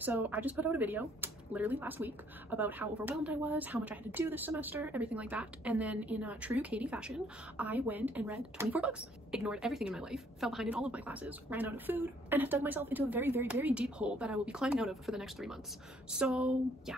So I just put out a video literally last week about how overwhelmed I was, how much I had to do this semester, everything like that. And then in a true Katie fashion, I went and read 24 books, ignored everything in my life, fell behind in all of my classes, ran out of food, and have dug myself into a very, very, very deep hole that I will be climbing out of for the next three months. So yeah.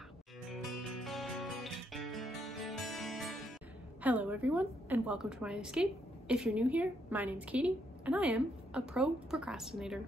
Hello everyone and welcome to my escape. If you're new here, my name's Katie and I am a pro procrastinator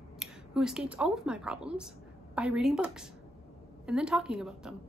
who escapes all of my problems by reading books and then talking about them.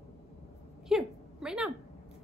Here, right now,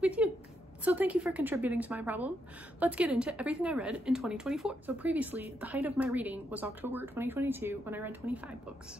with you. So thank you for contributing to my problem. Let's get into everything I read in 2024. So previously, the height of my reading was October 2022 when I read 25 books.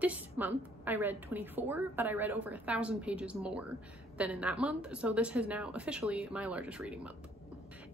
This month, I read 24, but I read over a thousand pages more than in that month, so this is now officially my largest reading month.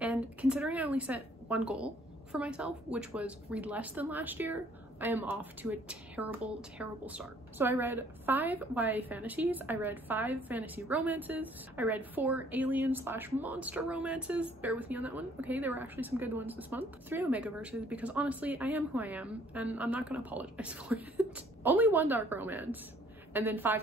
And considering I only set one goal for myself, which was read less than last year, I am off to a terrible, terrible start. So I read five YA fantasies, I read five fantasy romances, I read four alien slash monster romances, bear with me on that one, okay, there were actually some good ones this month. Three Omegaverses because honestly, I am who I am and I'm not gonna apologize for it. Only one dark romance, and then five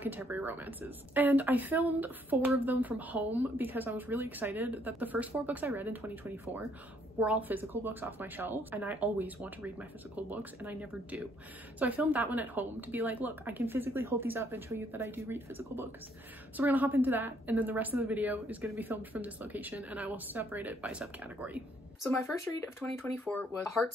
contemporary romances. And I filmed four of them from home because I was really excited that the first four books I read in 2024 were all physical books off my shelves and I always want to read my physical books and I never do. So I filmed that one at home to be like, look, I can physically hold these up and show you that I do read physical books. So we're gonna hop into that and then the rest of the video is gonna be filmed from this location and I will separate it by subcategory. So my first read of 2024 was A Heart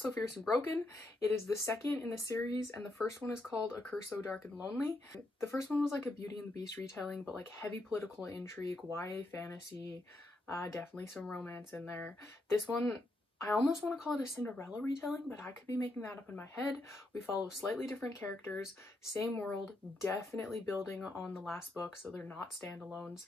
So Fierce and Broken. It is the second in the series and the first one is called A Curse So Dark and Lonely. The first one was like a Beauty and the Beast retelling but like heavy political intrigue, YA fantasy, uh, definitely some romance in there. This one I almost want to call it a Cinderella retelling, but I could be making that up in my head. We follow slightly different characters, same world, definitely building on the last book, so they're not standalones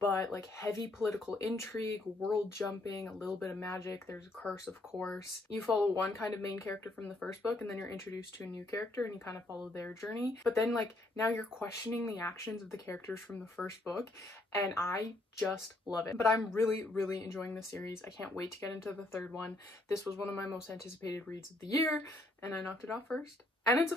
but like heavy political intrigue, world jumping, a little bit of magic. There's a curse, of course. You follow one kind of main character from the first book and then you're introduced to a new character and you kind of follow their journey. But then like now you're questioning the actions of the characters from the first book and I just love it. But I'm really, really enjoying the series. I can't wait to get into the third one. This was one of my most anticipated reads of the year and I knocked it off first. And it's a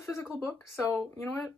physical book, so you know what?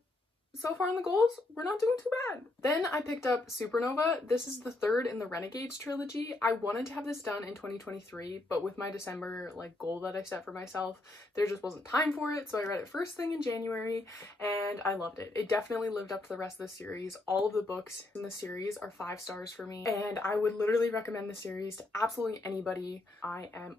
So far in the goals, we're not doing too bad. Then I picked up Supernova. This is the third in the Renegades trilogy. I wanted to have this done in 2023, but with my December like goal that I set for myself, there just wasn't time for it. So I read it first thing in January and I loved it. It definitely lived up to the rest of the series. All of the books in the series are five stars for me and I would literally recommend the series to absolutely anybody. I am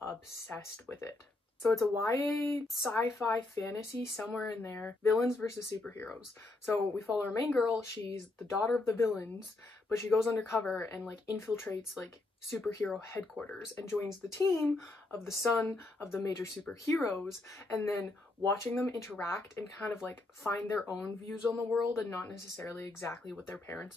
obsessed with it. So it's a YA sci-fi fantasy somewhere in there. Villains versus superheroes. So we follow our main girl. She's the daughter of the villains, but she goes undercover and like infiltrates like superhero headquarters and joins the team of the son of the major superheroes and then watching them interact and kind of like find their own views on the world and not necessarily exactly what their parents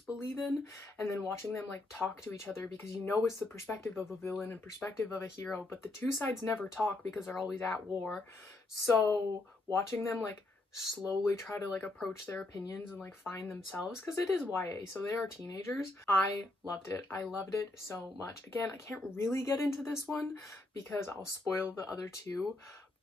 believe in. And then watching them like talk to each other because you know it's the perspective of a villain and perspective of a hero but the two sides never talk because they're always at war. So watching them like slowly try to like approach their opinions and like find themselves because it is YA so they are teenagers I loved it I loved it so much again I can't really get into this one because I'll spoil the other two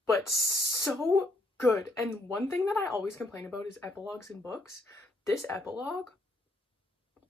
but so good and one thing that I always complain about is epilogues in books this epilogue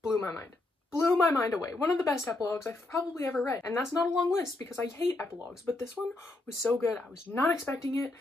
blew my mind blew my mind away. One of the best epilogues I've probably ever read. And that's not a long list because I hate epilogues, but this one was so good. I was not expecting it.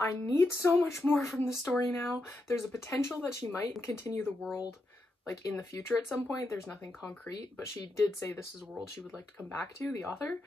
I need so much more from the story now. There's a potential that she might continue the world like in the future at some point. There's nothing concrete, but she did say this is a world she would like to come back to, the author.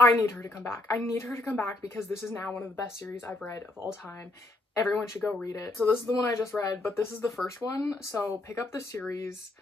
I need her to come back. I need her to come back because this is now one of the best series I've read of all time. Everyone should go read it. So this is the one I just read, but this is the first one. So pick up the series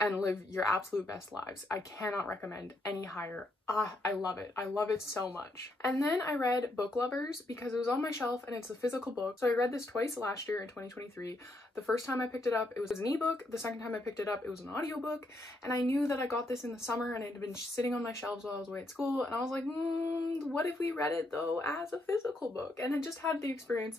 and live your absolute best lives. I cannot recommend any higher. Ah, I love it. I love it so much. And then I read Book Lovers because it was on my shelf and it's a physical book. So I read this twice last year in 2023. The first time I picked it up, it was an ebook. The second time I picked it up, it was an audiobook. And I knew that I got this in the summer and it had been sitting on my shelves while I was away at school. And I was like, mm, what if we read it though as a physical book? And I just had the experience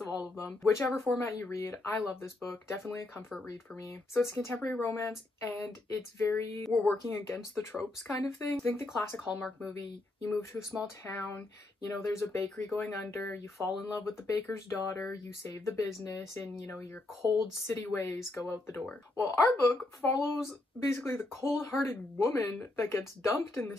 of all of them. Whichever format you read, I love this book. Definitely a comfort read for me. So it's contemporary romance and it's very, we're working against the tropes kind of thing. I think the classic Hallmark Hallmark movie. You move to a small town, you know, there's a bakery going under, you fall in love with the baker's daughter, you save the business, and you know, your cold city ways go out the door. Well, our book follows basically the cold-hearted woman that gets dumped in the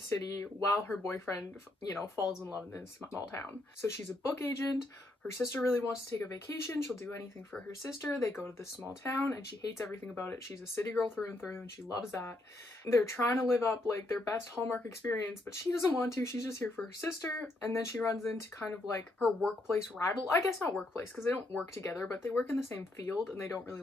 city while her boyfriend, you know, falls in love in this small town. So she's a book agent her sister really wants to take a vacation. She'll do anything for her sister. They go to this small town and she hates everything about it. She's a city girl through and through and she loves that. They're trying to live up like their best Hallmark experience, but she doesn't want to. She's just here for her sister. And then she runs into kind of like her workplace rival. I guess not workplace because they don't work together, but they work in the same field and they don't really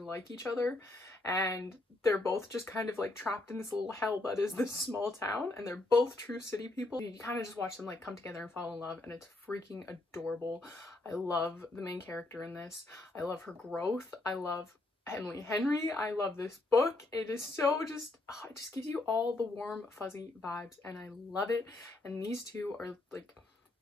like each other and they're both just kind of like trapped in this little hell that is this small town and they're both true city people. You kind of just watch them like come together and fall in love and it's freaking adorable. I love the main character in this. I love her growth. I love Emily Henry. I love this book. It is so just, oh, it just gives you all the warm, fuzzy vibes and I love it. And these two are like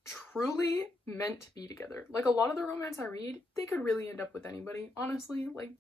truly meant to be together. Like a lot of the romance I read, they could really end up with anybody, honestly. Like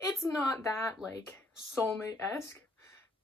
it's not that like soulmate-esque.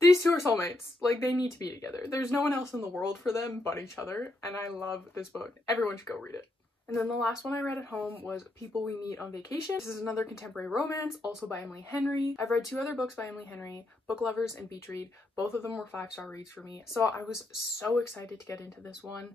These two are soulmates. Like they need to be together. There's no one else in the world for them but each other and I love this book. Everyone should go read it. And then the last one I read at home was People We Meet on Vacation. This is another contemporary romance, also by Emily Henry. I've read two other books by Emily Henry, Book Lovers and Beach Read. Both of them were five-star reads for me. So I was so excited to get into this one.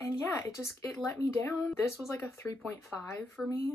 And yeah, it just, it let me down. This was like a 3.5 for me.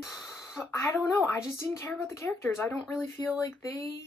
I don't know, I just didn't care about the characters. I don't really feel like they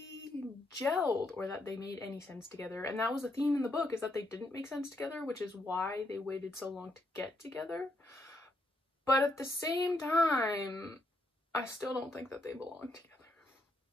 gelled or that they made any sense together. And that was the theme in the book is that they didn't make sense together, which is why they waited so long to get together. But at the same time, I still don't think that they belong together.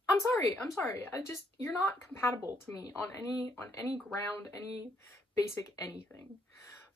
I'm sorry, I'm sorry. I just, you're not compatible to me on any, on any ground, any basic anything.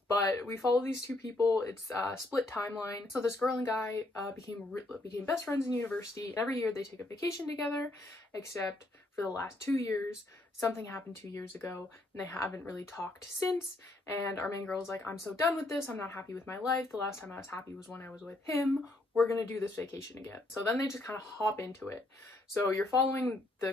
But we follow these two people. It's a split timeline. So this girl and guy uh, became became best friends in university. Every year they take a vacation together, except for the last two years, something happened two years ago and they haven't really talked since. And our main girl is like, I'm so done with this. I'm not happy with my life. The last time I was happy was when I was with him. We're gonna do this vacation again. So then they just kind of hop into it. So you're following the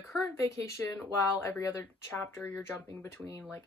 current vacation while every other chapter you're jumping between like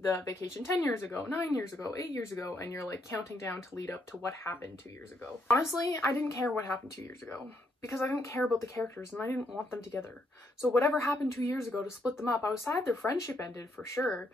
the vacation 10 years ago, 9 years ago, 8 years ago, and you're like counting down to lead up to what happened 2 years ago. Honestly, I didn't care what happened 2 years ago because I didn't care about the characters and I didn't want them together. So whatever happened 2 years ago to split them up, I was sad their friendship ended for sure,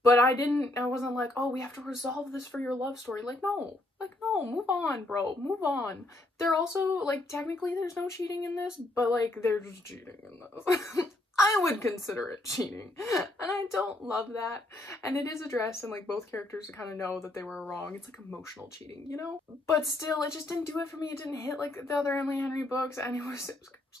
but I didn't, I wasn't like, oh, we have to resolve this for your love story. Like, no, like, no, move on, bro, move on. They're also, like, technically there's no cheating in this, but like, they're just cheating in this. I would consider it cheating. And I don't love that. And it is addressed and like both characters kind of know that they were wrong. It's like emotional cheating, you know? But still, it just didn't do it for me. It didn't hit like the other Emily Henry books and it was, was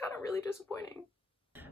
kind of really disappointing.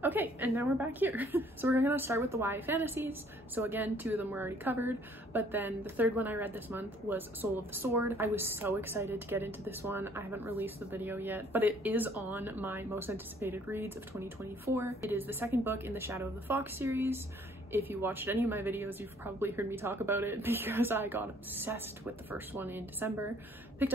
Okay, and now we're back here. so we're gonna start with the YA fantasies. So again, two of them were already covered, but then the third one I read this month was Soul of the Sword. I was so excited to get into this one. I haven't released the video yet, but it is on my most anticipated reads of 2024. It is the second book in the Shadow of the Fox series. If you watched any of my videos, you've probably heard me talk about it because I got obsessed with the first one in December picked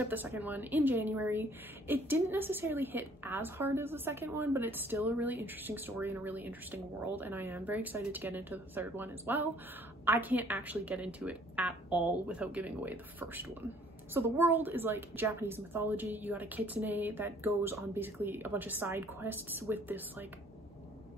up the second one in January. It didn't necessarily hit as hard as the second one, but it's still a really interesting story and a really interesting world, and I am very excited to get into the third one as well. I can't actually get into it at all without giving away the first one. So the world is like Japanese mythology. You got a kitsune that goes on basically a bunch of side quests with this like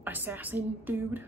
assassin dude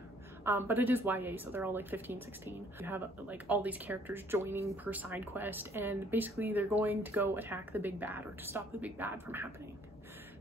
um, but it is YA, so they're all like 15, 16. You have like all these characters joining per side quest, and basically they're going to go attack the big bad or to stop the big bad from happening.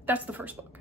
That's the first book.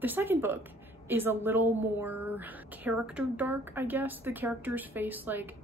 The second book is a little more character dark, I guess. The characters face like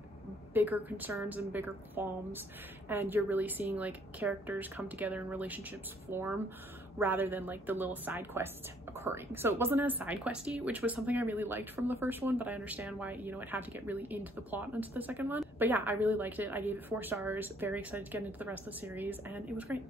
bigger concerns and bigger qualms, and you're really seeing like characters come together and relationships form rather than like the little side quests occurring. So it wasn't as side questy, which was something I really liked from the first one, but I understand why, you know, it had to get really into the plot into the second one. But yeah, I really liked it. I gave it four stars, very excited to get into the rest of the series, and it was great.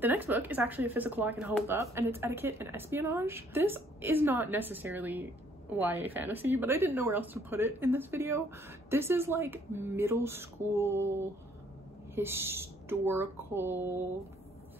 The next book is actually a physical I can hold up, and it's Etiquette and Espionage. This is not necessarily YA fantasy, but I didn't know where else to put it in this video. This is like middle school historical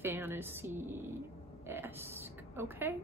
fantasy esque, okay?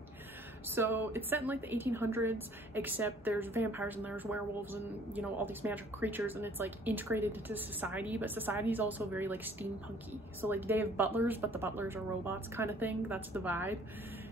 So it's set in like the 1800s, except there's vampires and there's werewolves and you know all these magical creatures and it's like integrated into society, but society is also very like steampunky. So like they have butlers, but the butlers are robots kind of thing. That's the vibe.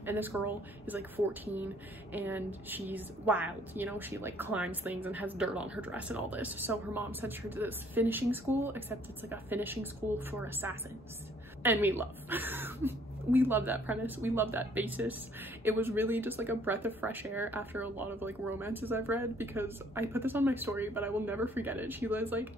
And this girl is like 14 and she's wild, you know, she like climbs things and has dirt on her dress and all this. So her mom sends her to this finishing school, except it's like a finishing school for assassins. And we love. we love that premise. We love that basis. It was really just like a breath of fresh air after a lot of like romances i've read because i put this on my story but i will never forget it. She was like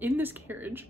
in this carriage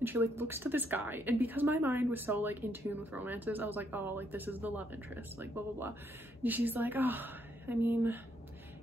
and she like looks to this guy and because my mind was so like in tune with romances i was like oh like this is the love interest like blah blah blah. And she's like oh i mean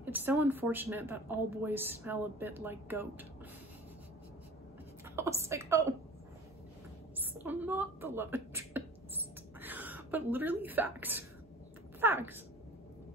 it's so unfortunate that all boys smell a bit like goat. I was like oh so not the love interest but literally facts. Facts.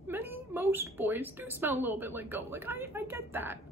Many, most boys do smell a little bit like goat. Like, I, I get that.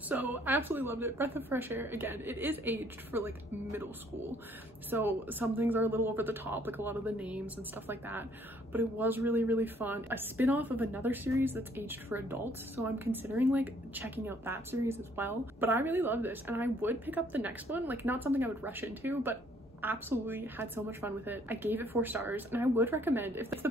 So I absolutely loved it. Breath of fresh air. Again, it is aged for like middle school. So some things are a little over the top, like a lot of the names and stuff like that. But it was really, really fun. A spin-off of another series that's aged for adults. So I'm considering like checking out that series as well. But I really love this and I would pick up the next one. Like not something I would rush into, but absolutely had so much fun with it. I gave it four stars and I would recommend if the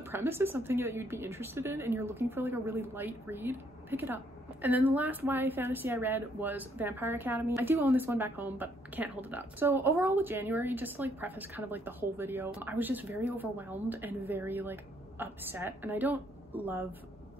premise is something that you'd be interested in and you're looking for like a really light read, pick it up. And then the last YA fantasy I read was Vampire Academy. I do own this one back home, but can't hold it up. So overall with January, just to like preface kind of like the whole video, I was just very overwhelmed and very like upset and I don't love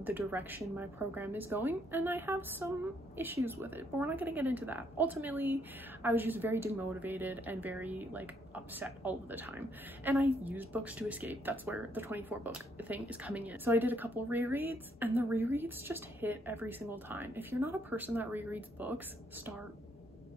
the direction my program is going and I have some issues with it but we're not going to get into that. Ultimately I was just very demotivated and very like upset all of the time. And I use books to escape. That's where the 24 book thing is coming in. So I did a couple rereads and the rereads just hit every single time. If you're not a person that rereads books start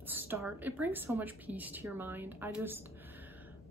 start. It brings so much peace to your mind. I just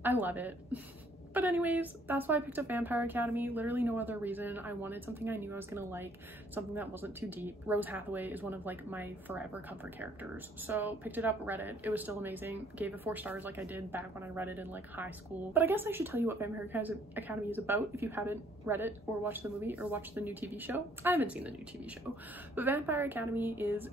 I love it But anyways, that's why I picked up Vampire Academy. Literally no other reason. I wanted something I knew I was gonna like, something that wasn't too deep. Rose Hathaway is one of like my forever comfort characters. So picked it up, read it. It was still amazing. Gave it four stars like I did back when I read it in like high school. But I guess I should tell you what Vampire Academy is about if you haven't read it or watched the movie or watched the new TV show. I haven't seen the new TV show. But Vampire Academy is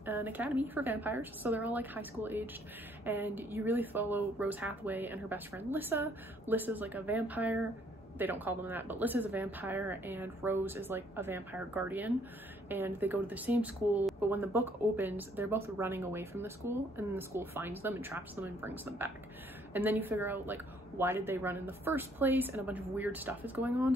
an academy for vampires. So they're all like high school aged and you really follow Rose Hathaway and her best friend Lissa. Lissa's like a vampire. They don't call them that, but Lissa's a vampire and Rose is like a vampire guardian and they go to the same school but when the book opens they're both running away from the school and the school finds them and traps them and brings them back and then you figure out like why did they run in the first place and a bunch of weird stuff is going on.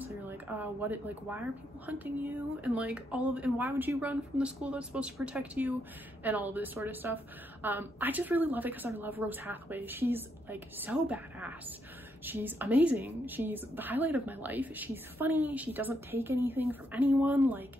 So you're like uh what it like why are people hunting you? And like all of and why would you run from the school that's supposed to protect you? And all of this sort of stuff. Um i just really love it because i love rose hathaway. She's like so badass. She's amazing. She's the highlight of my life. She's funny. She doesn't take anything from anyone. Like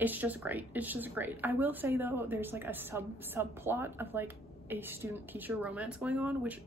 it's just great. It's just great. I will say though there's like a sub subplot of like a student teacher romance going on which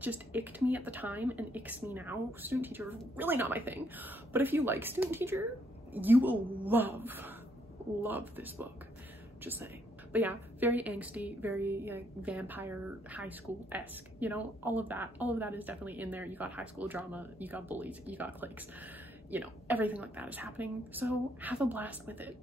just icked me at the time and icks me now. Student teacher is really not my thing. But if you like student teacher, you will love, love this book. Just saying. But yeah, very angsty, very vampire high school-esque, you know, all of that. All of that is definitely in there. You got high school drama, you got bullies, you got cliques, you know, everything like that is happening. So have a blast with it.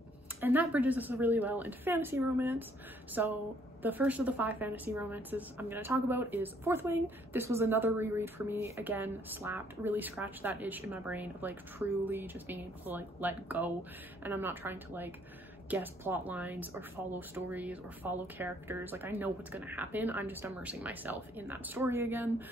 And that bridges us really well into fantasy romance. So the first of the five fantasy romances I'm going to talk about is Fourth Wing. This was another reread for me. Again, slapped, really scratched that itch in my brain of like truly just being able to like let go. And I'm not trying to like guess plot lines or follow stories or follow characters. Like I know what's going to happen. I'm just immersing myself in that story again.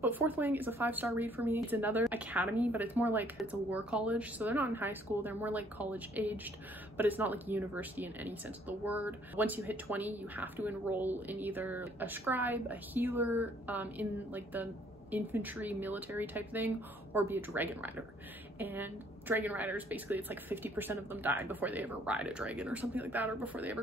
But Fourth Wing is a five-star read for me. It's another academy, but it's more like it's a war college. So they're not in high school. They're more like college aged but it's not like university in any sense of the word. Once you hit 20, you have to enroll in either a scribe, a healer, um, in like the infantry military type thing, or be a dragon rider. And dragon riders, basically it's like 50% of them die before they ever ride a dragon or something like that, or before they ever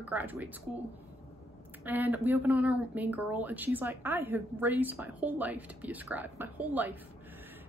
graduate school. And we open on our main girl and she's like, I have raised my whole life to be a scribe, my whole life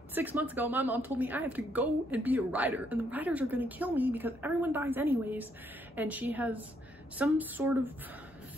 six months ago, my mom told me I have to go and be a rider and the riders are gonna kill me because everyone dies anyways. And she has some sort of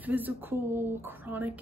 physical chronic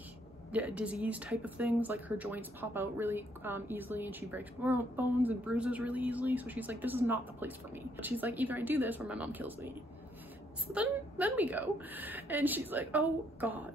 disease type of things like her joints pop out really um, easily and she breaks bones and bruises really easily. So she's like this is not the place for me. But she's like either I do this or my mom kills me. So then then we go and she's like oh god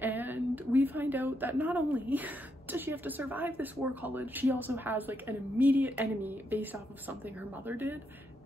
and we find out that not only does she have to survive this war college she also has like an immediate enemy based off of something her mother did.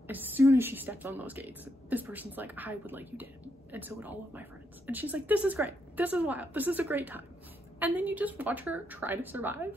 As soon as she steps on those gates this person's like I would like you dead. And so would all of my friends. And she's like this is great. This is wild. This is a great time. And then you just watch her try to survive.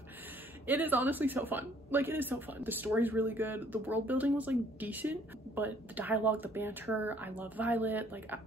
It is honestly so fun. Like it is so fun. The story's really good. The world building was like decent but the dialogue the banter i love violet. Like I,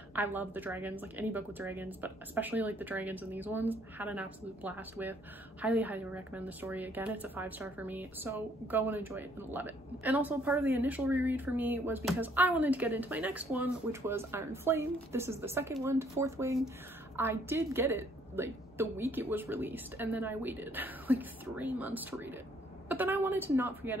I love the dragons like any book with dragons but especially like the dragons in these ones had an absolute blast with. Highly highly recommend the story. Again it's a five star for me so go and enjoy it and love it. And also part of the initial reread for me was because i wanted to get into my next one which was iron flame. This is the second one to fourth wing. I did get it like the week it was released and then I waited like three months to read it. But then I wanted to not forget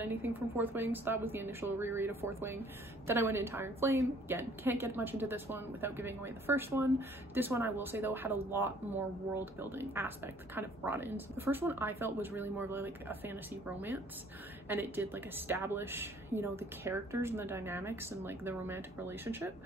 anything from Fourth Wing, so that was the initial reread of Fourth Wing. Then I went into Iron Flame. Again, can't get much into this one without giving away the first one. This one, I will say though, had a lot more world building aspect kind of brought in. So the first one I felt was really more like a fantasy romance and it did like establish, you know, the characters and the dynamics and like the romantic relationship.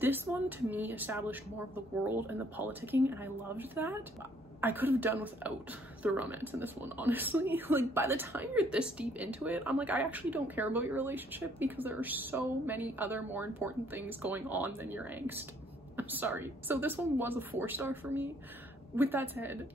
This one to me established more of the world and the politicking and I loved that. I could have done without the romance in this one, honestly. Like by the time you're this deep into it, I'm like, I actually don't care about your relationship because there are so many other more important things going on than your angst. I'm sorry. So this one was a four star for me. With that said,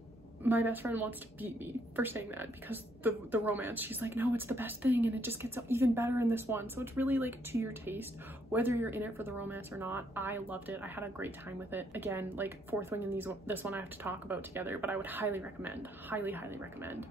my best friend wants to beat me for saying that because the the romance she's like no it's the best thing and it just gets even better in this one. So it's really like to your taste whether you're in it for the romance or not i loved it. I had a great time with it. Again like fourth wing and these this one i have to talk about together but i would highly recommend highly highly recommend.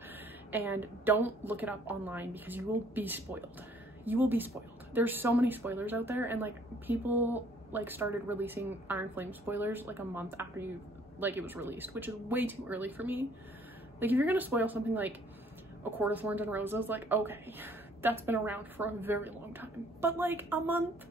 And don't look it up online because you will be spoiled. You will be spoiled. There's so many spoilers out there and like people like started releasing iron flame spoilers like a month after you like it was released, which is way too early for me. Like if you're gonna spoil something like A Court of Thorns and Roses, like okay, that's been around for a very long time, but like a month.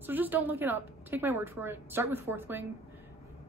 So just don't look it up, take my word for it. Start with Fourth Wing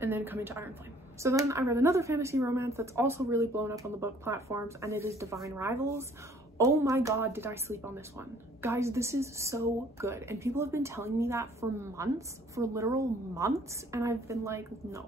and then come into Iron Flame. So then I read another fantasy romance that's also really blown up on the book platforms and it is Divine Rivals. Oh my god, did I sleep on this one. Guys, this is so good. And people have been telling me that for months, for literal months. And I've been like, no,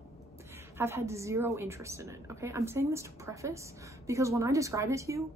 have had zero interest in it, okay? I'm saying this to preface because when I describe it to you,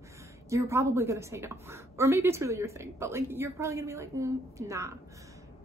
you're probably gonna say no. Or maybe it's really your thing, but like you're probably gonna be like, mm, nah.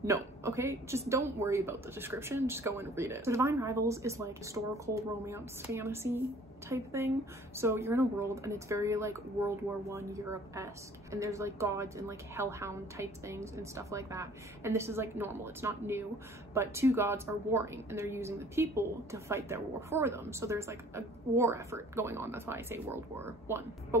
No, okay? Just don't worry about the description, just go and read it. So Divine Rivals is like historical romance fantasy type thing. So you're in a world and it's very like World War One Europe-esque and there's like gods and like hellhound type things and stuff like that. And this is like normal, it's not new, but two gods are warring and they're using the people to fight their war for them. So there's like a war effort going on. That's why I say World War One. But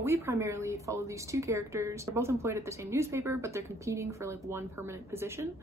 we primarily follow these two characters. They're both employed at the same newspaper, but they're competing for like one permanent position.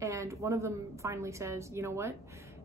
And one of them finally says, you know what?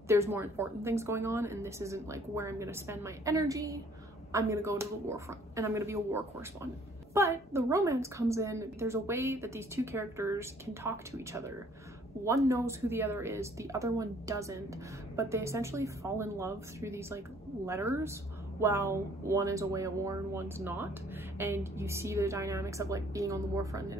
There's more important things going on and this isn't like where I'm gonna spend my energy. I'm gonna go to the war front and I'm gonna be a war correspondent. But the romance comes in, there's a way that these two characters can talk to each other. One knows who the other is, the other one doesn't, but they essentially fall in love through these like letters while one is away at war and one's not. And you see the dynamics of like being on the war front and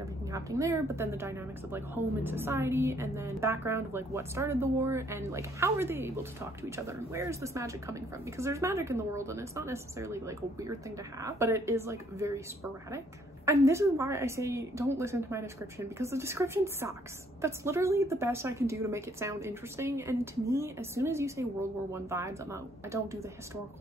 everything happening there but then the dynamics of like home and society and then background of like what started the war and like how are they able to talk to each other and where is this magic coming from? Because there's magic in the world and it's not necessarily like a weird thing to have but it is like very sporadic and this is why I say don't listen to my description because the description sucks. That's literally the best I can do to make it sound interesting. And to me, as soon as you say World War One vibes, I'm out. I don't do the historical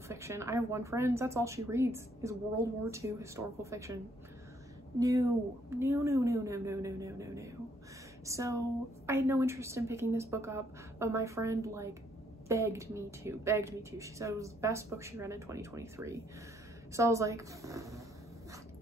fiction. I have one friend, that's all she reads is World War II historical fiction. No, no, no, no, no, no, no, no, no, no. So I had no interest in picking this book up, but my friend like begged me to, begged me to. She said it was the best book she read in 2023. So I was like,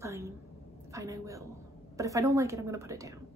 fine fine, I will. But if I don't like it, I'm gonna put it down.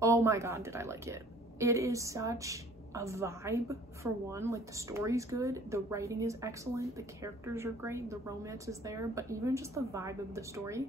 Oh my god, did I like it. It is such a vibe for one like the story's good the writing is excellent the characters are great the romance is there but even just the vibe of the story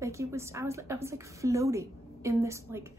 like it was i was i was like floating in this like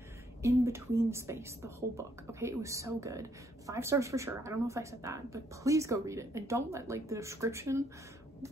in between space the whole book okay it was so good five stars for sure i don't know if i said that but please go read it and don't let like the description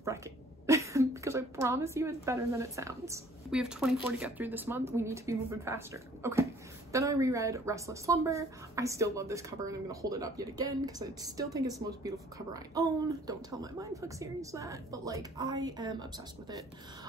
wreck it because I promise you it's better than it sounds. We have 24 to get through this month. We need to be moving faster. Okay, then I reread Restless Slumber. I still love this cover and I'm gonna hold it up yet again because I still think it's the most beautiful cover I own. Don't tell my Mindfuck series that, but like I am obsessed with it.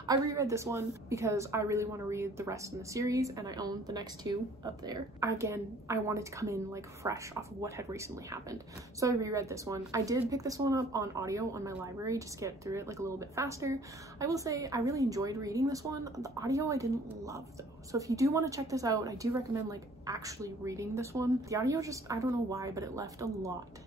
I reread this one because I really want to read the rest in the series and I own the next two up there. Again, I wanted to come in like fresh off of what had recently happened. So I reread this one. I did pick this one up on audio on my library just to get through it like a little bit faster. I will say I really enjoyed reading this one. The audio I didn't love though. So if you do want to check this out, I do recommend like actually reading this one. The audio just, I don't know why, but it left a lot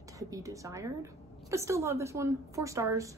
to be desired. But still love this one. Four stars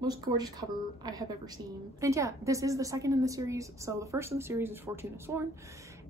most gorgeous cover I have ever seen. And yeah, this is the second in the series. So the first in the series is Fortuna Sworn.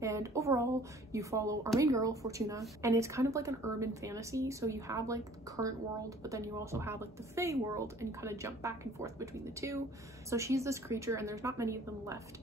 And overall, you follow our main girl, Fortuna, and it's kind of like an urban fantasy. So you have like the current world, but then you also have like the Fey world and you kind of jump back and forth between the two. So she's this creature and there's not many of them left.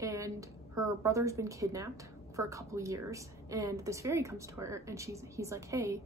And her brother's been kidnapped for a couple years and this fairy comes to her and she's he's like, hey,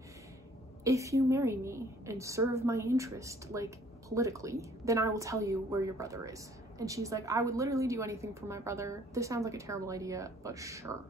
if you marry me and serve my interest, like politically, then I will tell you where your brother is. And she's like, I would literally do anything for my brother. This sounds like a terrible idea, but sure,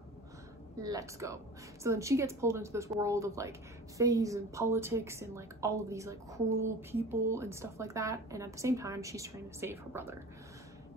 let's go. So then she gets pulled into this world of like phase and politics and like all of these like cruel people and stuff like that. And at the same time, she's trying to save her brother.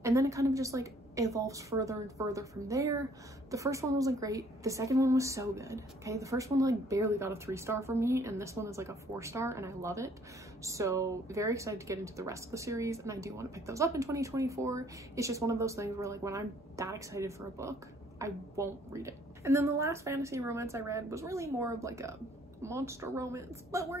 And then it kind of just like evolves further and further from there. The first one wasn't great. The second one was so good. Okay, the first one like barely got a three star from me and this one is like a four star and I love it. So very excited to get into the rest of the series and I do want to pick those up in 2024. It's just one of those things where like when I'm that excited for a book, I won't read it. And then the last fantasy romance I read was really more of like a monster romance, but we're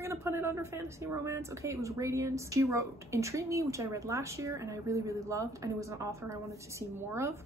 gonna put it under fantasy romance. Okay, it was Radiance. She wrote Entreat Me, which I read last year and I really, really loved, and it was an author I wanted to see more of,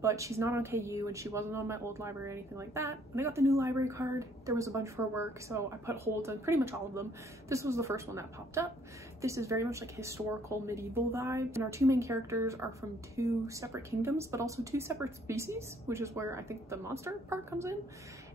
but she's not on KU and she wasn't on my old library or anything like that. When I got the new library card, there was a bunch of her work, so I put holds on pretty much all of them. This was the first one that popped up. This is very much like historical medieval vibe, and our two main characters are from two separate kingdoms, but also two separate species, which is where I think the monster part comes in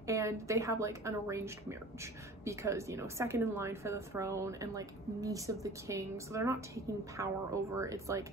and they have like an arranged marriage because you know second in line for the throne and like niece of the king so they're not taking power over it's like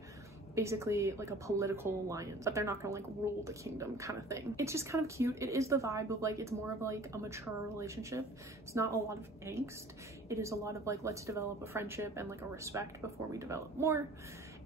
basically like a political alliance but they're not gonna like rule the kingdom kind of thing it's just kind of cute it is the vibe of like it's more of like a mature relationship it's not a lot of angst it is a lot of like let's develop a friendship and like a respect before we develop more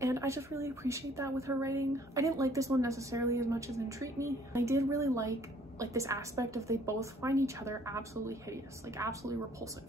and I just really appreciate that with her writing. I didn't like this one necessarily as much as Entreat Me. I did really like like this aspect of they both find each other absolutely hideous, like absolutely repulsive.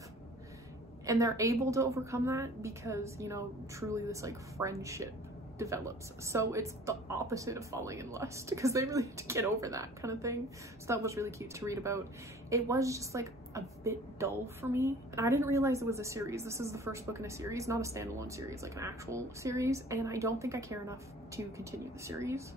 And they're able to overcome that because, you know, truly this like friendship develops. So it's the opposite of falling in lust because they really had to get over that kind of thing. So that was really cute to read about. It was just like a bit dull for me. I didn't realize it was a series. This is the first book in a series, not a standalone series, like an actual series. And I don't think I care enough to continue the series.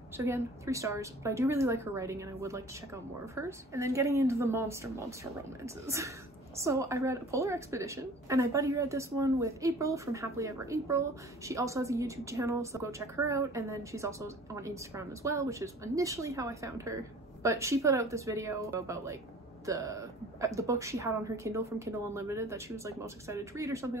So again, three stars, but I do really like her writing and I would like to check out more of hers. And then getting into the monster monster romances. so I read A Polar Expedition and I buddy read this one with April from Happily Ever April. She also has a YouTube channel, so go check her out. And then she's also on Instagram as well, which is initially how I found her. But she put out this video about like the uh, the book she had on her Kindle from Kindle Unlimited that she was like most excited to read or something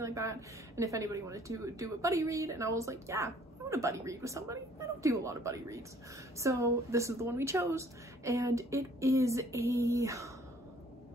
like that. And if anybody wanted to do a buddy read, and I was like, yeah, I want a buddy read with somebody. I don't do a lot of buddy reads. So this is the one we chose, and it is a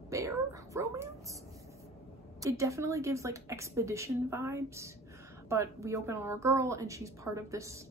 bear romance. It definitely gives like expedition vibes, but we open on our girl and she's part of this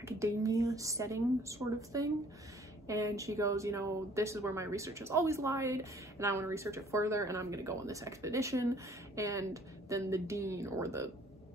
academia setting sort of thing and she goes, you know, this is where my research has always lied and I want to research it further and I'm going to go on this expedition and then the dean or the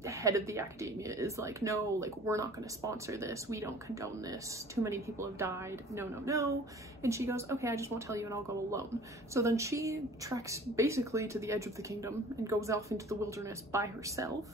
head of the academia is like, no, like we're not going to sponsor this. We don't condone this. Too many people have died. No, no, no. And she goes, okay, I just won't tell you and I'll go alone. So then she treks basically to the edge of the kingdom and goes off into the wilderness by herself.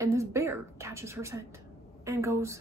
And this bear catches her scent and goes,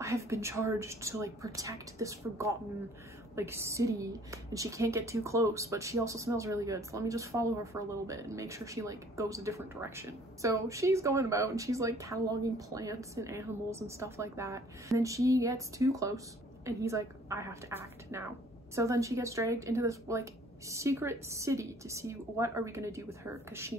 I have been charged to like protect this forgotten like city and she can't get too close but she also smells really good so let me just follow her for a little bit and make sure she like goes a different direction. So she's going about and she's like cataloging plants and animals and stuff like that and then she gets too close and he's like I have to act now. So then she gets dragged into this like secret city to see what are we gonna do with her because she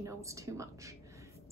knows too much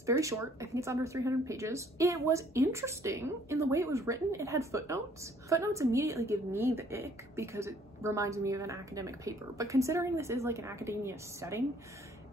It's very short. I think it's under 300 pages. It was interesting in the way it was written. It had footnotes. Footnotes immediately give me the ick because it reminds me of an academic paper. But considering this is like an academia setting,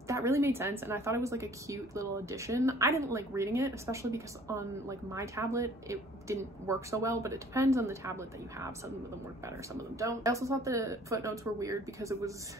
that really made sense and I thought it was like a cute little addition. I didn't like reading it, especially because on like my tablet, it didn't work so well, but it depends on the tablet that you have. Some of them work better, some of them don't. I also thought the footnotes were weird because it was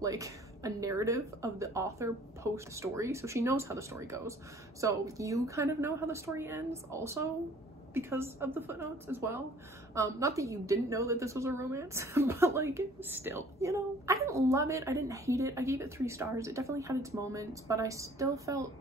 like a narrative of the author post story. So she knows how the story goes. So you kind of know how the story ends also because of the footnotes as well. Um, not that you didn't know that this was a romance, but like still, you know. I didn't love it. I didn't hate it. I gave it three stars. It definitely had its moments, but I still felt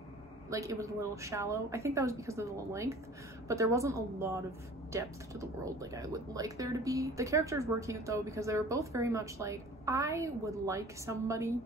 like it was a little shallow. I think that was because of the length, but there wasn't a lot of depth to the world like I would like there to be. The characters were cute though because they were both very much like, I would like somebody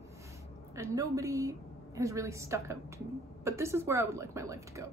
and nobody has really stuck out to me, but this is where I would like my life to go.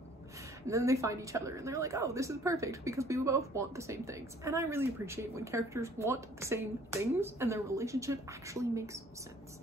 And then they find each other and they're like, oh, this is perfect because we both want the same things. And I really appreciate when characters want the same things and their relationship actually makes sense.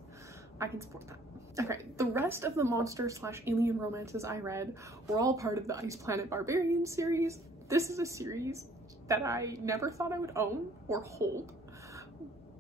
I can support that. Okay, the rest of the monster slash alien romances I read were all part of the Ice Planet Barbarian series. This is a series that I never thought I would own or hold,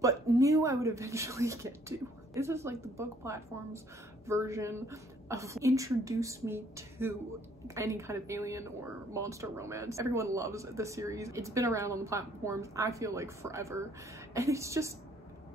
but knew I would eventually get to. This is like the book platform's version of introduce me to any kind of alien or monster romance. Everyone loves the series. It's been around on the platforms, I feel like forever. And it's just,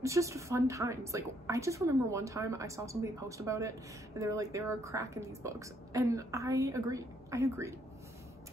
it's just fun times. Like, I just remember one time I saw somebody post about it and they were like, there are crack in these books. And I agree, I agree.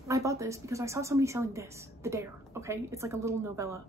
I bought this because I saw somebody selling this, The Dare, okay? It's like a little novella.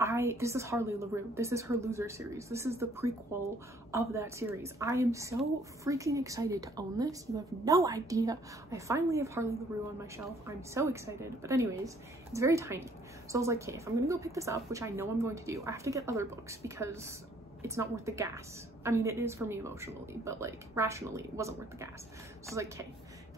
I, this is Harley Laroux. This is her Loser series. This is the prequel of that series. I am so freaking excited to own this. You have no idea. I finally have Harley Laroux on my shelf. I'm so excited. But anyways, it's very tiny. So I was like, okay, if I'm gonna go pick this up, which I know I'm going to do, I have to get other books because it's not worth the gas. I mean, it is for me emotionally, but like rationally, it wasn't worth the gas. So I was like, okay,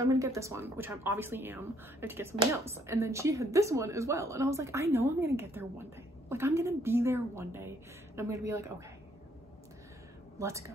I'm gonna get this one, which I obviously am, I have to get something else. And then she had this one as well. And I was like, I know I'm gonna get there one day. Like I'm gonna be there one day and I'm gonna be like, okay, let's go.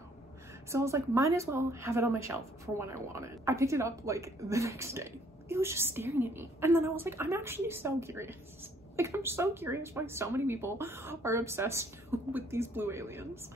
So I was like, might as well have it on my shelf for when I want it. I picked it up like the next day. It was just staring at me. And then I was like, I'm actually so curious. Like, I'm so curious why so many people are obsessed with these blue aliens.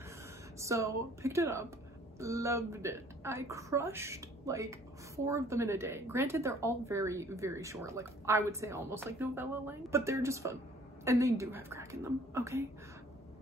So picked it up, loved it. I crushed like four of them in a day. Granted, they're all very, very short. Like I would say almost like novella length, but they're just fun. And they do have crack in them, okay?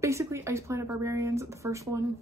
Basically, Ice Planet Barbarians, the first one,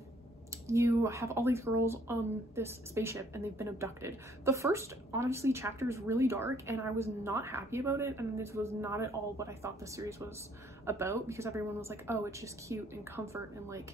you have all these girls on this spaceship and they've been abducted. The first, honestly, chapter is really dark and I was not happy about it and this was not at all what I thought the series was about because everyone was like, oh, it's just cute and comfort and like,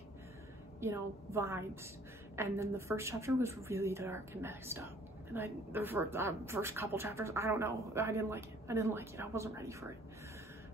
you know, vibes. And then the first chapter was really dark and messed up. And I, the first, uh, first couple chapters, I don't know, I didn't like it. I didn't like it. I wasn't ready for it.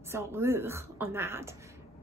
So, ugh, on that.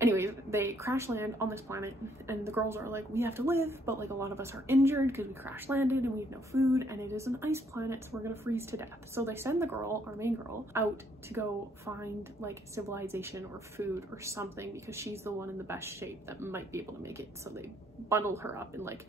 Anyways, they crash land on this planet and the girls are like, we have to live, but like a lot of us are injured because we crash landed and we have no food and it is an ice planet, so we're gonna freeze to death. So they send the girl, our main girl, out to go find like civilization or food or something because she's the one in the best shape that might be able to make it. So they bundle her up and like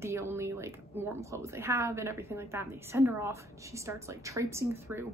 the only like warm clothes they have and everything like that. And they send her off. She starts like traipsing through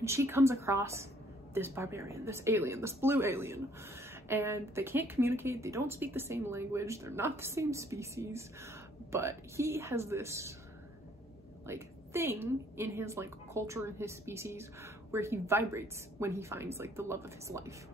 and she comes across this barbarian, this alien, this blue alien and they can't communicate, they don't speak the same language, they're not the same species, but he has this like thing in his like culture and his species where he vibrates when he finds like the love of his life.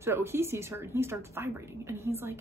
So he sees her and he starts vibrating and he's like,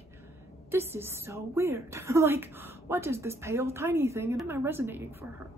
this is so weird. like, what is this pale tiny thing and am I resonating for her?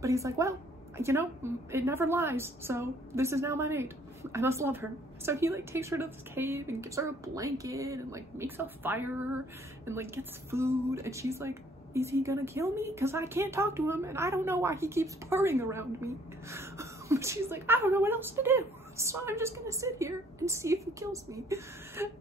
But he's like, well, you know, it never lies. So this is now my mate. I must love her. So he like takes her to this cave and gives her a blanket and like makes a fire and like gets food and she's like, is he gonna kill me? Cause I can't talk to him and I don't know why he keeps purring around me. but she's like, I don't know what else to do. So I'm just gonna sit here and see if he kills me.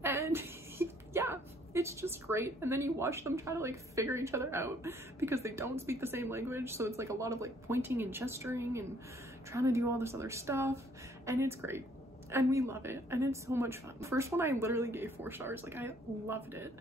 And he, yeah, it's just great. And then you watch them try to like figure each other out because they don't speak the same language. So it's like a lot of like pointing and gesturing and trying to do all this other stuff. And it's great and we love it and it's so much fun. The first one I literally gave four stars, like I loved it.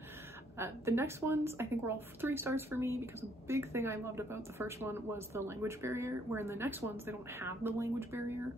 Uh, the next ones I think were all three stars for me because a big thing I loved about the first one was the language barrier where in the next ones they don't have the language barrier.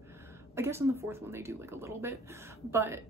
I guess in the fourth one they do like a little bit but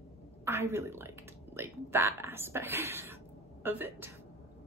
I really liked like that aspect of it.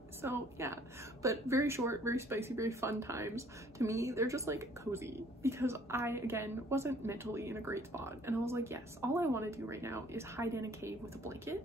So yeah, but very short, very spicy, very fun times. To me, they're just like cozy because I, again, wasn't mentally in a great spot. And I was like, yes, all I want to do right now is hide in a cave with a blanket.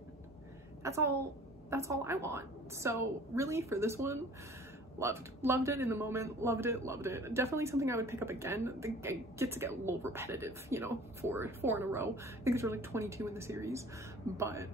That's all, that's all I want. So really for this one, loved, loved it in the moment, loved it, loved it. Definitely something I would pick up again. I get to get a little repetitive, you know, for four in a row. I think there's like 22 in the series, but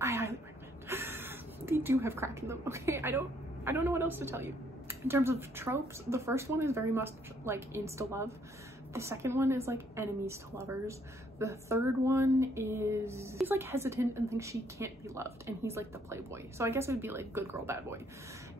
I highly recommend. they do have crack in them, okay? I don't I don't know what else to tell you. In terms of tropes, the first one is very much like insta love. The second one is like enemies to lovers. The third one is he's like hesitant and thinks she can't be loved and he's like the playboy. So I guess it would be like good girl, bad boy.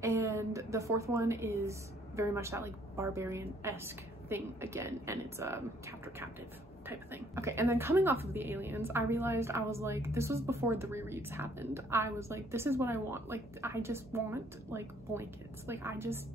And the fourth one is very much that like barbarian-esque thing again and it's um captor captive type of thing. Okay, and then coming off of the aliens, I realized I was like, this was before the rereads happened. I was like, this is what I want. Like, I just want like blankets. Like, I just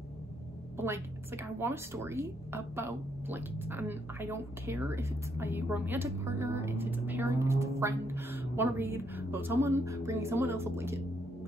blankets. Like, I want a story about blankets. And I don't care if it's a romantic partner, if it's a parent, if it's a friend. Want to read about someone bringing someone else a blanket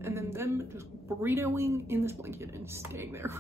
and then them just burritoing in this blanket and staying there.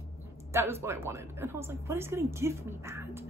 that is what I wanted. And I was like, what is gonna give me that?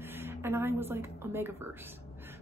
And I was like, Omegaverse.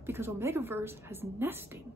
Because Omegaverse has nesting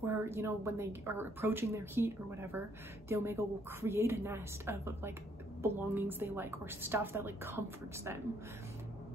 where, you know, when they are approaching their heat or whatever, the Omega will create a nest of, of like belongings they like or stuff that like comforts them.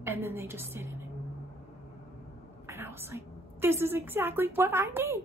And then they just sit in it. And I was like, this is exactly what I need.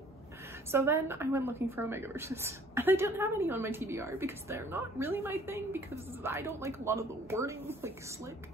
So then I went looking for Omega Omegaverses and I didn't have any on my TBR because they're not really my thing because I don't like a lot of the wording, like slick.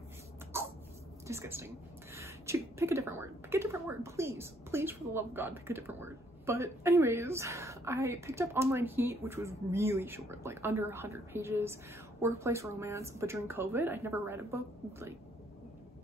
Disgusting. Pick a different word. Pick a different word, please. Please, for the love of God, pick a different word. But anyways, I picked up Online Heat, which was really short, like under 100 pages, workplace romance, but during COVID, I'd never read a book like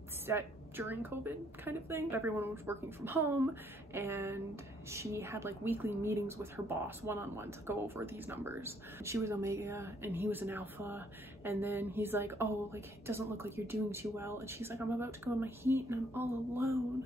set during COVID kind of thing. Everyone was working from home and she had like weekly meetings with her boss one-on-one -on -one to go over these numbers. She was Omega and he was an Alpha and then he's like, oh, like it doesn't look like you're doing too well. And she's like, I'm about to go in my heat and I'm all alone.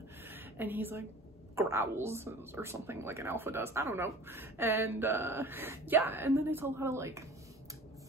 And he's like, growls or something like an alpha does. I don't know. And uh, yeah, and then it's a lot of like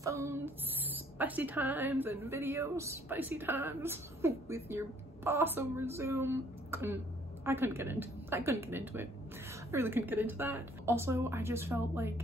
phone spicy times and video spicy times with your boss resume. Couldn't, I couldn't get into, I couldn't get into it. I really couldn't get into that. Also, I just felt like,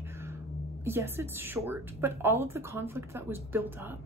yes, it's short, but all of the conflict that was built up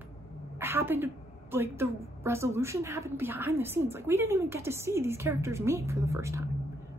happened like the resolution happened behind the scenes. Like we didn't even get to see these characters meet for the first time.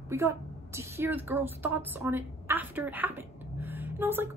We got to hear the girl's thoughts on it after it happened. And I was like,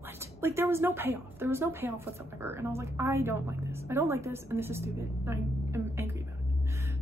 what? Like there was no payoff. There was no payoff whatsoever. And I was like, I don't like this. I don't like this and this is stupid. I am.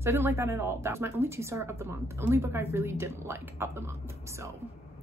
So I didn't like that at all. That was my only two star of the month. The only book I really didn't like of the month. So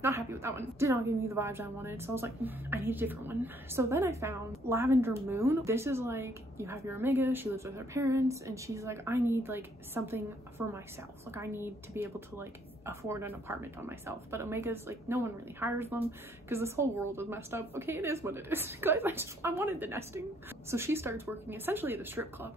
not happy with that one. Did not give me the vibes I wanted. So I was like, mm, I need a different one. So then I found Lavender Moon. This is like, you have your Omega, she lives with her parents and she's like, I need like something for myself. Like I need to be able to like afford an apartment on myself. But Omega's like, no one really hires them because this whole world is messed up. Okay, it is what it is. Guys, I just, I wanted the nesting. So she starts working essentially at a strip club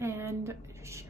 and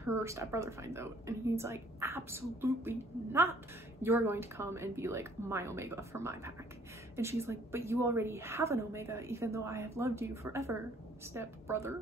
her stepbrother finds out and he's like absolutely not. You're going to come and be like my omega for my pack. And she's like but you already have an omega even though i have loved you forever stepbrother.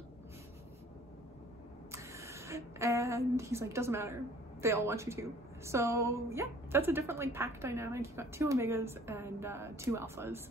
And he's like doesn't matter. They all want you to so yeah that's a different like pack dynamic. You've got two omegas and uh, two alphas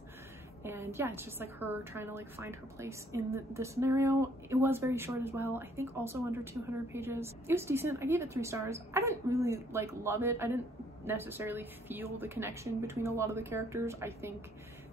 and yeah it's just like her trying to like find her place in the, the, scenario. It was very short as well. I think also under 200 pages. It was decent. I gave it three stars. I didn't really like love it. I didn't necessarily feel the connection between a lot of the characters. I think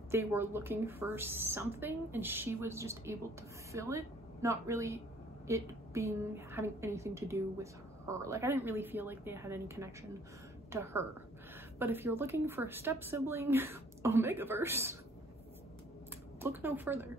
they were looking for something and she was just able to fill it not really it being having anything to do with her. Like i didn't really feel like they had any connection to her. But if you're looking for a step sibling omegaverse look no further.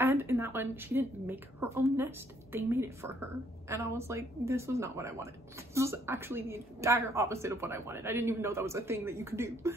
And in that one, she didn't make her own nest, they made it for her. And I was like, this was not what I wanted. This was actually the entire opposite of what I wanted. I didn't even know that was a thing that you could do.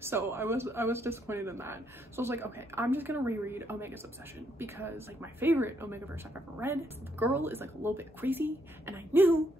So I was I was disappointed in that. So I was like, okay, I'm just gonna reread Omega's Obsession because like my favorite Omegaverse I've ever read, the girl is like a little bit crazy and I knew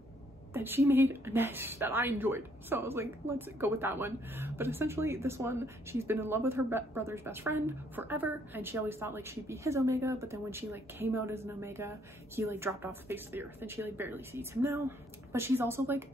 that she made a mesh that I enjoyed. So I was like, let's go with that one. But essentially this one, she's been in love with her be brother's best friend forever. And she always thought like she'd be his Omega. But then when she like came out as an Omega, he like dropped off the face of the earth and she like barely sees him now. But she's also like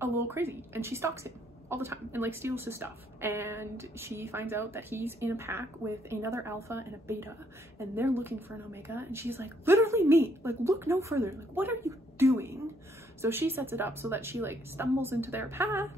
a little crazy and she stalks him all the time and like steals his stuff and she finds out that he's in a pack with another alpha and a beta and they're looking for an omega and she's like literally me like look no further like what are you doing so she sets it up so that she like stumbles into their path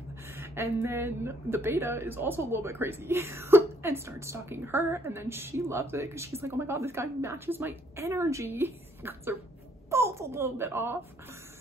and then the beta is also a little bit crazy and starts stalking her and then she loves it because she's like, oh my god, this guy matches my energy because they're both a little bit off.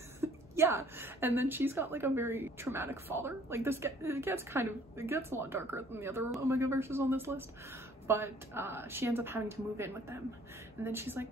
yeah, and then she's got like a very traumatic father. Like this get, it gets kind of, it gets a lot darker than the other Omegaverses on this list, but uh, she ends up having to move in with them. And then she's like,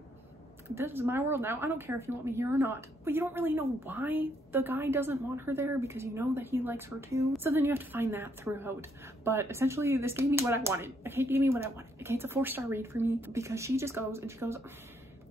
this is my world now. I don't care if you want me here or not. But you don't really know why the guy doesn't want her there because you know that he likes her too. So then you have to find that throughout. But essentially this gave me what I wanted. Okay, gave me what I wanted. Okay, it's a four star read for me because she just goes and she goes,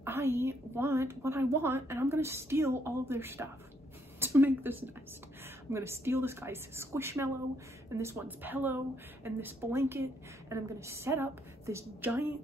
I want what I want and I'm gonna steal all of their stuff to make this nest. I'm gonna steal this guy's squishmallow and this one's pillow and this blanket and I'm gonna set up this giant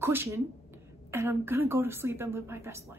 cushion and I'm gonna go to sleep and live my best life.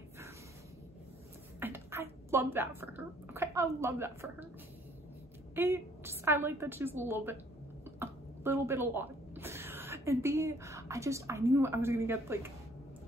And I love that for her. Okay, I love that for her. A, just I like that she's a little bit, a little bit a lot. And B, I just I knew I was gonna get like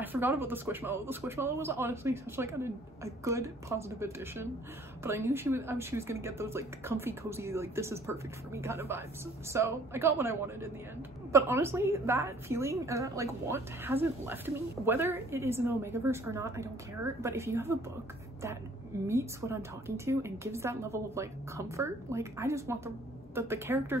I forgot about the Squishmallow. The Squishmallow was honestly such like a, a good positive addition, but I knew she was she was gonna get those like comfy, cozy, like this is perfect for me kind of vibes. So I got what I wanted in the end. But honestly, that feeling and that like want hasn't left me. Whether it is an Omegaverse or not, I don't care. But if you have a book that meets what I'm talking to and gives that level of like comfort, like I just want the the, the character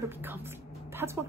to be comfy. That's what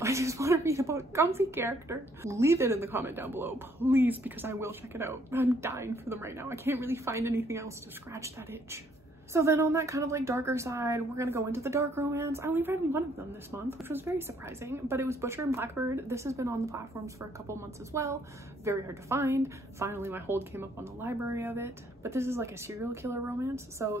I just want to read about comfy character. Leave it in the comment down below, please, because I will check it out. I'm dying for them right now. I can't really find anything else to scratch that itch. So then on that kind of like darker side, we're gonna go into the dark romance. I only read one of them this month, which was very surprising, but it was Butcher and Blackbird. This has been on the platforms for a couple months as well. Very hard to find. Finally, my hold came up on the library of it. But this is like a serial killer romance. So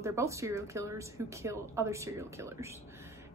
they're both serial killers who kill other serial killers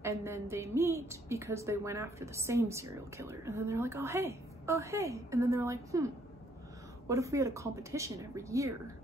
and then they meet because they went after the same serial killer. And then they're like oh hey oh hey. And then they're like hmm what if we had a competition every year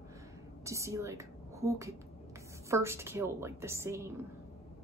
to see like who could first kill like the same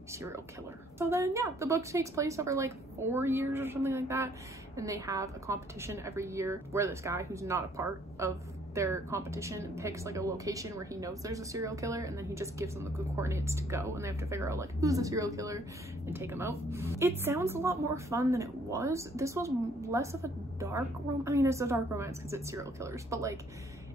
serial killer? So then yeah the book takes place over like four years or something like that. And they have a competition every year where this guy who's not a part of their competition picks like a location where he knows there's a serial killer and then he just gives them the coordinates to go and they have to figure out like who's the serial killer and take him out. It sounds a lot more fun than it was. This was less of a dark rom- I mean it's a dark romance because it's serial killers but like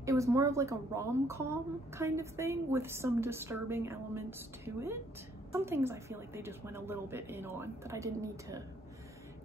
it was more of like a rom-com kind of thing with some disturbing elements to it. Some things I feel like they just went a little bit in on that I didn't need to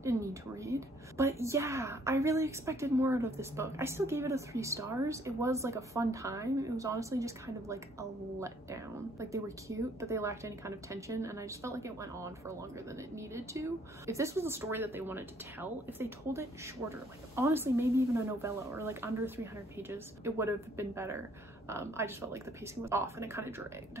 didn't need to read. But yeah, I really expected more out of this book. I still gave it a three stars. It was like a fun time. It was honestly just kind of like a letdown. Like they were cute, but they lacked any kind of tension and I just felt like it went on for longer than it needed to. If this was a story that they wanted to tell, if they told it shorter, like honestly maybe even a novella or like under 300 pages, it would have been better. Um, I just felt like the pacing was off and it kind of dragged.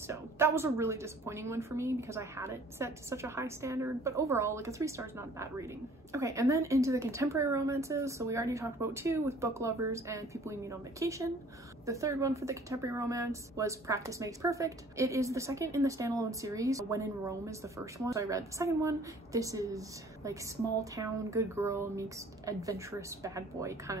So that was a really disappointing one for me because I had it set to such a high standard, but overall, like a three star is not a bad reading. Okay, and then into the contemporary romances. So we already talked about two with book lovers and people we meet on vacation. The third one for the contemporary romance was Practice Makes Perfect. It is the second in the standalone series. When in Rome is the first one. So I read the second one. This is like small town good girl meets adventurous bad boy kind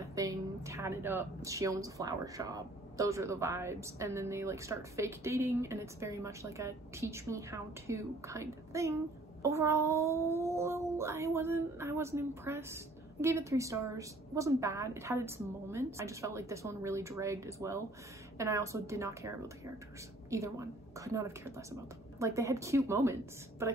of thing, tatted up. She owns a flower shop those are the vibes and then they like start fake dating and it's very much like a teach me how to kind of thing overall i wasn't i wasn't impressed I gave it three stars. It wasn't bad. It had its moments. I just felt like this one really dragged as well. And I also did not care about the characters. Either one. Could not have cared less about them. Like they had cute moments, but I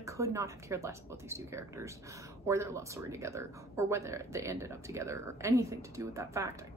could not have cared less about these two characters or their love story together or whether they ended up together or anything to do with that fact. I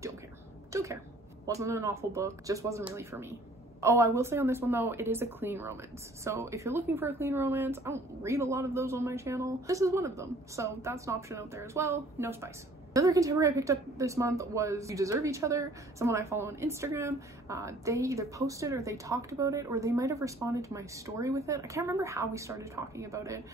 don't care. Don't care. Wasn't an awful book. Just wasn't really for me. Oh, I will say on this one though, it is a clean romance. So if you're looking for a clean romance, I don't read a lot of those on my channel. This is one of them. So that's an option out there as well. No spice. Another contemporary I picked up this month was You Deserve Each Other, someone I follow on Instagram. Uh, they either posted or they talked about it or they might have responded to my story with it. I can't remember how we started talking about it,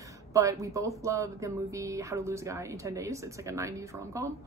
but we both love the movie How to Lose a Guy in 10 Days. It's like a 90s rom-com.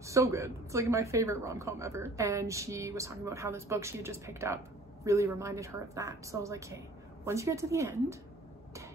So good. It's like my favorite rom-com ever. And she was talking about how this book she had just picked up really reminded her of that. So I was like, hey, once you get to the end,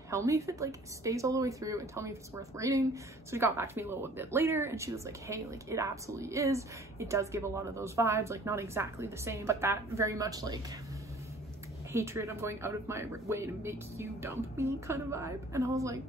tell me if it like stays all the way through and tell me if it's worth reading. So she got back to me a little bit later and she was like, hey, like it absolutely is. It does give a lot of those vibes, like not exactly the same, but that very much like hatred, I'm going out of my way to make you dump me kind of vibe. And I was like,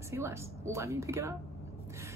say less, let me pick it up.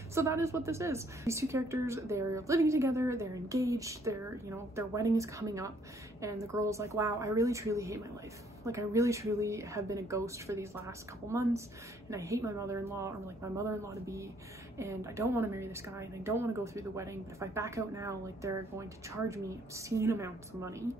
So that is what this is. These two characters, they're living together, they're engaged, they're, you know, their wedding is coming up and the girl is like, wow, I really truly hate my life. Like I really truly have been a ghost for these last couple months and I hate my mother-in-law or like my mother-in-law to be and I don't want to marry this guy and I don't want to go through the wedding but if I back out now like they're going to charge me obscene amounts of money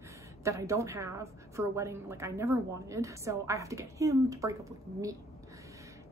that I don't have for a wedding like I never wanted so I have to get him to break up with me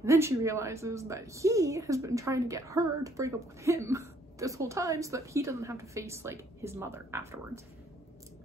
and then she realizes that he has been trying to get her to break up with him this whole time so that he doesn't have to face like his mother afterwards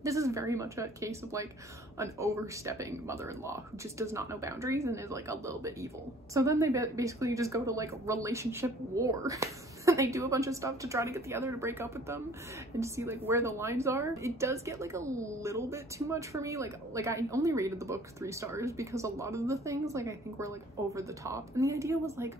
this is very much a case of like an overstepping mother-in-law who just does not know boundaries and is like a little bit evil. So then they basically just go to like a relationship war. and they do a bunch of stuff to try to get the other to break up with them and to see like where the lines are. It does get like a little bit too much for me. Like like I only rated the book three stars because a lot of the things like I think were like over the top. And the idea was like,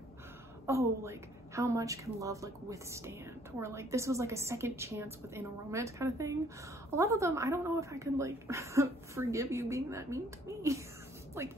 oh, like how much can love like withstand or like this was like a second chance within a romance kind of thing a lot of them i don't know if i could like forgive you being that mean to me like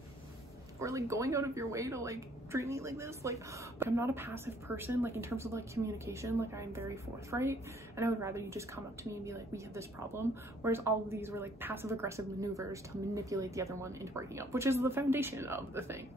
or like going out of your way to like treat me like this like but i'm not a passive person like in terms of like communication like i'm very forthright and i would rather you just come up to me and be like we have this problem whereas all of these were like passive aggressive maneuvers to manipulate the other one into breaking up which is the foundation of the thing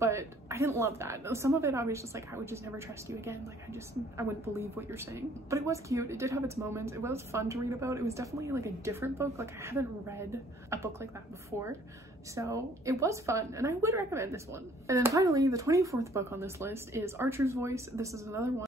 but I didn't love that. Some of it I was just like, I would just never trust you again. Like I just, I wouldn't believe what you're saying. But it was cute. It did have its moments. It was fun to read about. It was definitely like a different book. Like I haven't read a book like that before. So it was fun and I would recommend this one. And then finally, the 24th book on this list is Archer's Voice. This is another one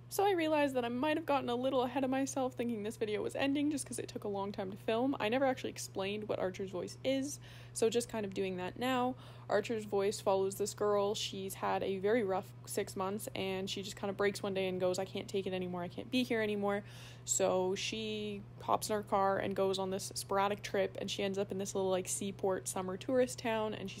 so I realized that I might have gotten a little ahead of myself thinking this video was ending just because it took a long time to film. I never actually explained what Archer's Voice is, so just kind of doing that now. Archer's Voice follows this girl. She's had a very rough six months and she just kind of breaks one day and goes, I can't take it anymore. I can't be here anymore. So she hops in her car and goes on this sporadic trip and she ends up in this little like seaport summer tourist town and she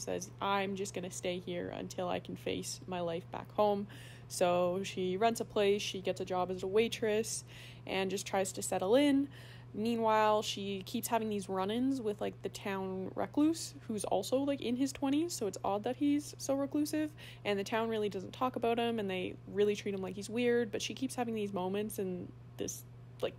says, I'm just going to stay here until I can face my life back home. So she rents a place, she gets a job as a waitress, and just tries to settle in. Meanwhile, she keeps having these run-ins with like the town recluse, who's also like in his 20s, so it's odd that he's so reclusive, and the town really doesn't talk about him and they really treat him like he's weird, but she keeps having these moments and this like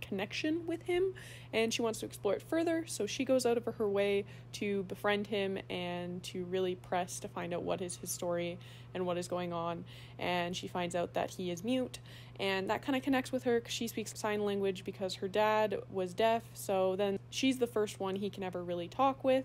connection with him and she wants to explore it further. So she goes out of her way to befriend him and to really press to find out what is his story and what is going on. And she finds out that he is mute and that kind of connects with her because she speaks sign language because her dad was deaf. So then she's the first one he can ever really talk with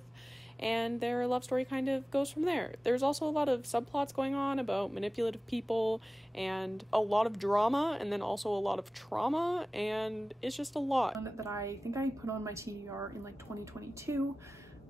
and their love story kind of goes from there. There's also a lot of subplots going on about manipulative people and a lot of drama and then also a lot of trauma and it's just a lot. That I think I put on my TBR in like 2022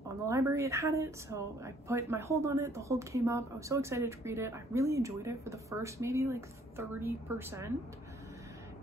on the library. It had it so I put my hold on it. The hold came up. I was so excited to read it. I really enjoyed it for the first maybe like 30 percent.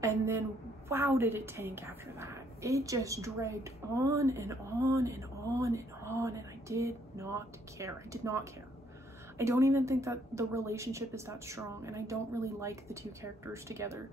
And then wow did it tank after that. It just dragged on and on and on and on and I did not care. I did not care. I don't even think that the relationship is that strong and I don't really like the two characters together.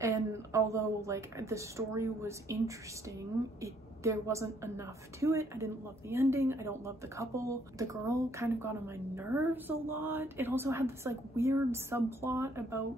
And although like the story was interesting, it there wasn't enough to it. I didn't love the ending. I don't love the couple. The girl kind of got on my nerves a lot. It also had this like weird subplot about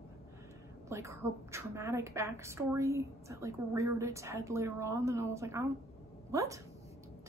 like her traumatic backstory that like reared its head later on and I was like, I don't, what?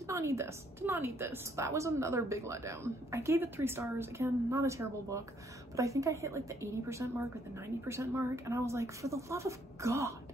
Did not need this, did not need this. That was another big letdown. I gave it three stars, again, not a terrible book, but I think I hit like the 80% mark or the 90% mark and I was like, for the love of God,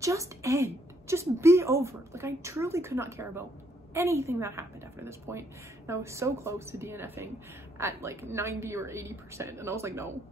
just end, just be over. Like I truly could not care about anything that happened after this point. And I was so close to DNFing at like 90 or 80% and I was like, no,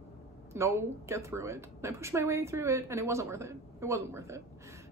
no, get through it. And I pushed my way through it and it wasn't worth it. It wasn't worth it.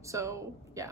So yeah,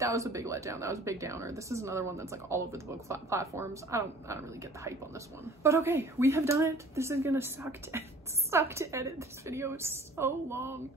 that was a big letdown. That was a big downer. This is another one that's like all over the book platforms. I don't, I don't really get the hype on this one. But okay, we have done it. This is gonna suck to, suck to edit this video. It's so long.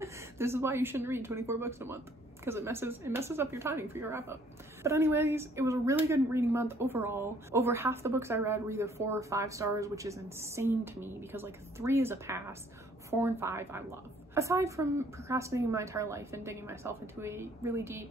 this is why you shouldn't read 24 books in a month because it messes, it messes up your timing for your wrap up. But anyways, it was a really good reading month overall. Over half the books I read were either four or five stars, which is insane to me because like three is a pass, four and five I love. Aside from procrastinating my entire life and digging myself into a really deep,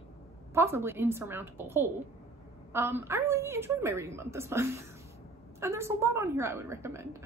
possibly insurmountable hole, um, I really enjoyed my reading month this month. and there's a lot on here I would recommend.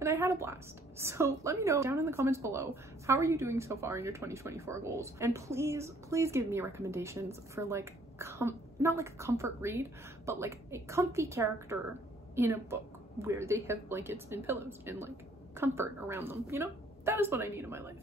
And I had a blast. So let me know down in the comments below, how are you doing so far in your 2024 goals? And please, please give me recommendations for like com not like a comfort read, but like a comfy character in a book where they have blankets and pillows and like comfort around them, you know? That is what I need in my life.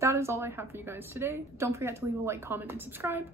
That is all I have for you guys today. Don't forget to leave a like, comment, and subscribe.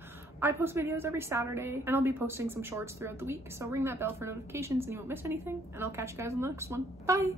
I post videos every Saturday and I'll be posting some shorts throughout the week, so ring that bell for notifications and you won't miss anything, and I'll catch you guys on the next one. Bye!